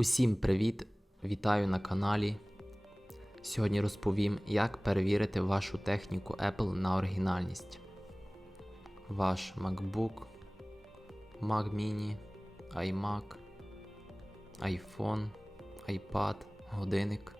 Усім привіт! Вітаю на каналі. Сьогодні розповім, як перевірити вашу техніку Apple на оригінальність. Ваш MacBook, Mac Mini, iMac, iPhone, iPad, годинник.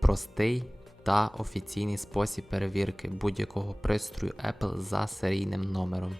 Простий та офіційний спосіб перевірки будь-якого пристрою Apple за серійним номером.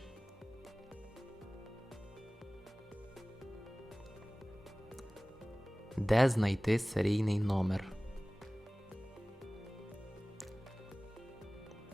Де знайти серійний номер?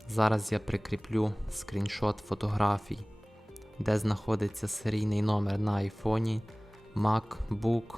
Зараз я прикріплю скріншот фотографій, де знаходиться серійний номер на iPhone, MacBook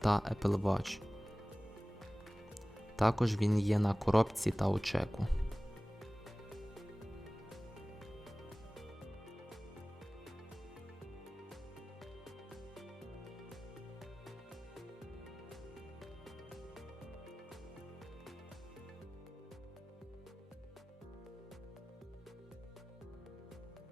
та Apple Watch. Також він є на коробці та у чеку.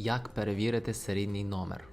Як перевірити серійний номер?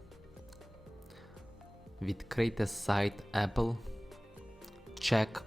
Відкрийте сайт Apple check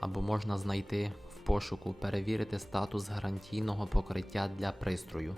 або можна знайти в пошуку перевірити статус гарантійного покриття для пристрою.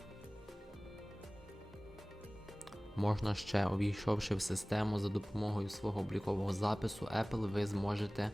Можна ще, увійшовши в систему за допомогою свого облікового запису Apple, ви зможете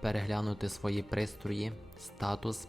переглянути свої пристрої, статус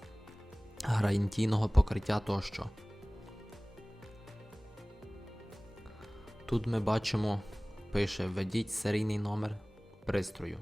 гарантійного покриття тощо. Тут ми бачимо, пише введіть серійний номер пристрою.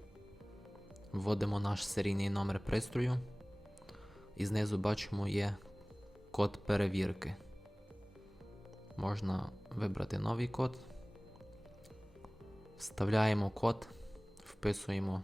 Вводимо наш серійний номер пристрою. І знизу бачимо є код перевірки. Можна вибрати новий код. Вставляємо код, вписуємо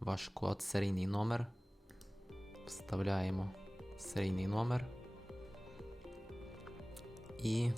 ваш код, серійний номер. Вставляємо серійний номер і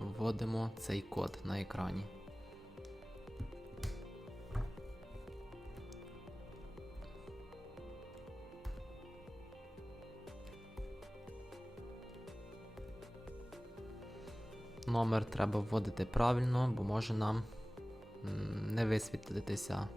вводимо цей код на екрані. Номер треба вводити правильно, бо може нам не висвітлитися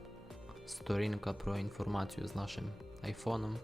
сторінка про інформацію з нашим айфоном.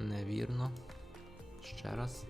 Невірно. Ще раз.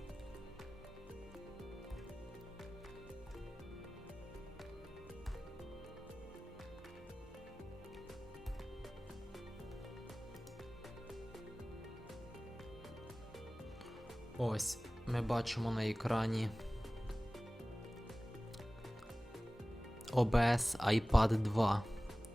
Ось ми бачимо на екрані OBS iPad 2.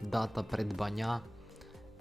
Дата придбання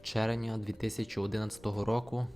червня 2011 року.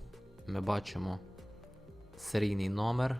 Ми бачимо серійний номер,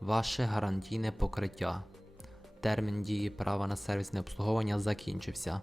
ваше гарантійне покриття. Термін дії права на сервісне обслуговування закінчився.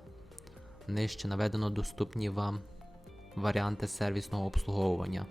Нижче наведено доступні вам варіанти сервісного обслуговування,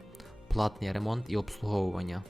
платний ремонт і обслуговування.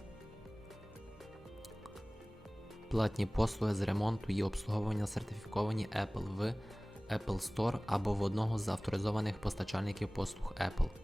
Платні послуги з ремонту і обслуговування сертифіковані Apple в Apple Store або в одного з авторизованих постачальників послуг Apple.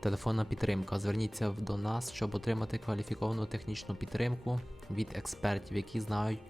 Телефонна підтримка. Зверніться до нас, щоб отримати кваліфіковану технічну підтримку від експертів, які знають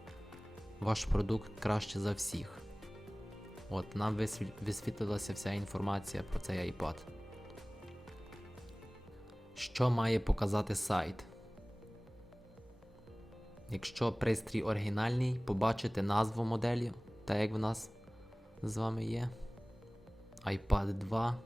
ваш продукт краще за всіх. От, нам висвітлилася вся інформація про цей iPad. Що має показати сайт? Якщо пристрій оригінальний, побачите назву моделі, так як в нас з вами є. iPad 2.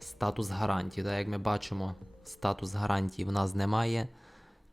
Статус гарантії. Так як ми бачимо, статус гарантії в нас немає.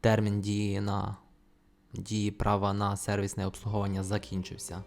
Термін дії на дії права на сервісне обслуговування закінчився.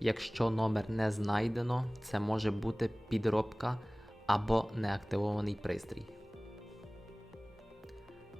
Якщо номер не знайдено, це може бути підробка або неактивований пристрій.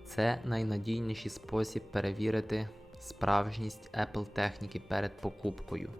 Це найнадійніший спосіб перевірити справжність Apple техніки перед покупкою.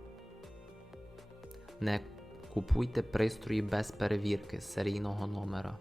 Не купуйте пристрої без перевірки серійного номера.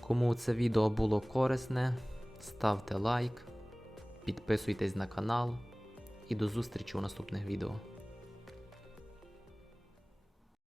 Кому це відео було корисне, ставте лайк, підписуйтесь на канал і до зустрічі у наступних відео.